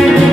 you.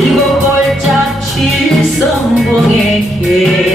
일곱 벌짝 칠성봉의 개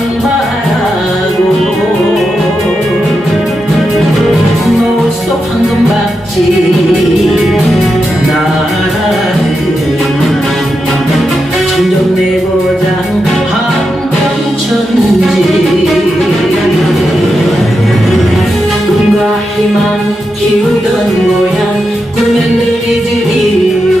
고향 키우던 고향 꿈엔 느리지리요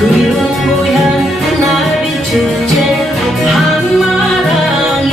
그리운 모양 날 비춘 채 한마당에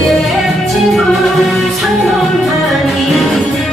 옛집을 상봉하니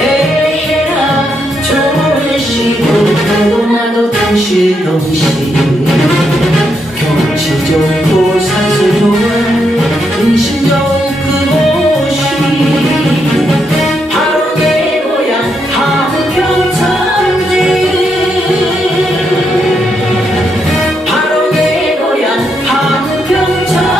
애해라 좋은 시골 나도 나도 당신 없이